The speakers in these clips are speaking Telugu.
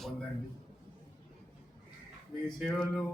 పొందండి. మీ సేవలు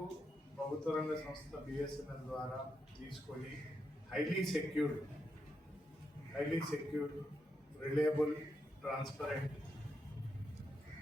ప్రభుత్వ రంగ సంస్థ బిఎస్ఎన్ఎల్ ద్వారా తీసుకొని highly secured highly secure reliable transparent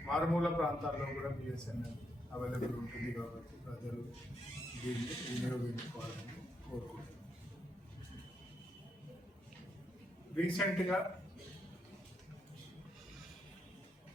మారుమూల ప్రాంతాల్లో కూడా బిఎస్ఎన్ఎల్ అవైలబుల్ ఉంటుంది కాబట్టి ప్రజలు దీన్ని వినియోగించుకోవాలని కోరుకుంటున్నాను. రీసెంట్గా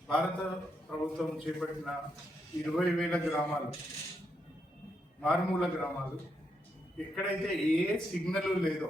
భారత ప్రభుత్వం చేపట్టిన ఇరవై వేల గ్రామాలు మారుమూల గ్రామాలు ఎక్కడైతే ఏ సిగ్నల్ లేదో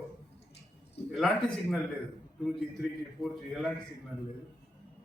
ఎలాంటి సిగ్నల్ లేదు. Two G three G four G ఎలాంటి సిగ్నల్ లేదు.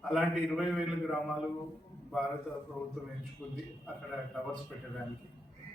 అలాంటి ఇరవై వేల గ్రామాలు భారత ప్రభుత్వం ఎంచుకుంది అక్కడ టవర్స్ పెట్టడానికి.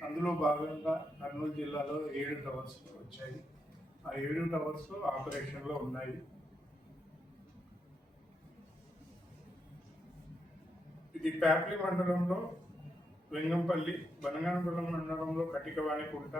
అందులో భాగంగా కర్నూలు జిల్లాలో ఏడు టవర్స్ వచ్చాయి. ఆ ఏడు టవర్స్ ఆపరేషన్లో ఉన్నాయి. ఇది ప్యాప్లి మండలంలో వెంగంపల్లి బనగానపురం మండలంలో కటికవాణికుంట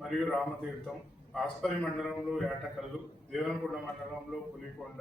మరియు రామతీర్థం. ఆస్పరి మండలంలో ఏటకల్లు దేవనకొండ మండలంలో పులికొండ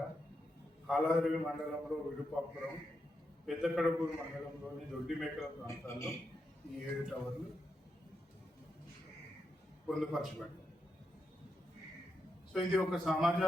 కాలాద్రి మండలంలో విడుపాపురం పెద్ద మండలంలోని దొడ్డిమేకల ప్రాంతాల్లో ఈ ఏడు టవర్లు పొందుపరచబడ్డాయి. సో ఇది ఒక సమాజ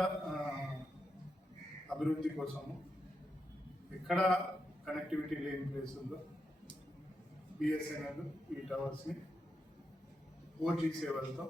అభివృద్ధి కోసము. ఎక్కడ కనెక్టివిటీ లేని ప్లేసుల్లో బిఎస్ఎన్ఎల్ ఈ టవర్స్ని ఫోర్ జీ సేవలతో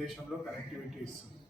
దేశంలో కనెక్టివిటీ ఇస్తుంది.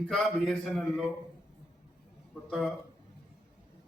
ఇంకా బిఎస్ఎన్ఎల్లో కొత్త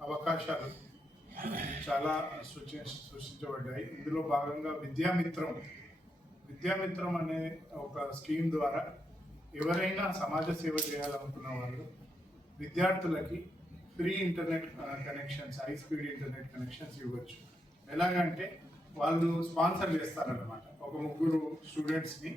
అవకాశాలు చాలా సృష్టి సృష్టించబడ్డాయి. ఇందులో భాగంగా విద్యామిత్రం. విద్యామిత్రం అనే ఒక స్కీమ్ ద్వారా ఎవరైనా సమాజ సేవ చేయాలనుకున్న వాళ్ళు విద్యార్థులకి free internet connections high speed internet connections ఇవ్వచ్చు. ఎలాగంటే వాళ్ళు స్పాన్సర్ చేస్తారన్నమాట. ఒక ముగ్గురు స్టూడెంట్స్ని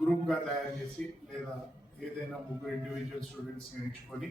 గ్రూప్గా తయారు చేసి లేదా ఏదైనా ముగ్గురు ఇండివిజువల్ స్టూడెంట్స్ని ఎంచుకొని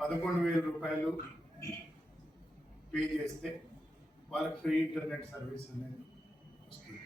పదకొండు వేల రూపాయలు పే చేస్తే వాళ్ళకి ఫ్రీ ఇంటర్నెట్ సర్వీస్ అనేది వస్తుంది.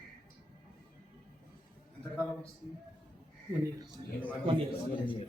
ఎంతకాలం వస్తుంది?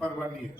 ఫర్ వన్ ఇయర్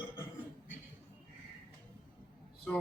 సో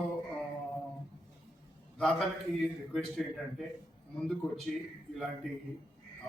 దాతలకి రిక్వెస్ట్ ఏంటంటే ముందుకు వచ్చి ఇలాంటి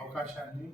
అవకాశాన్ని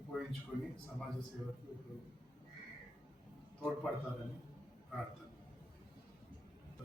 ఉపయోగించుకొని సమాజ సేవకు తోడ్పడతారని ప్రార్థన.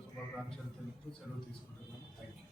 శుభాకాంక్షలు తెలుపుతూ సెలవు తీసుకుంటున్నాను. థ్యాంక్ యూ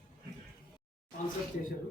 స్పాన్సర్ చేశారు.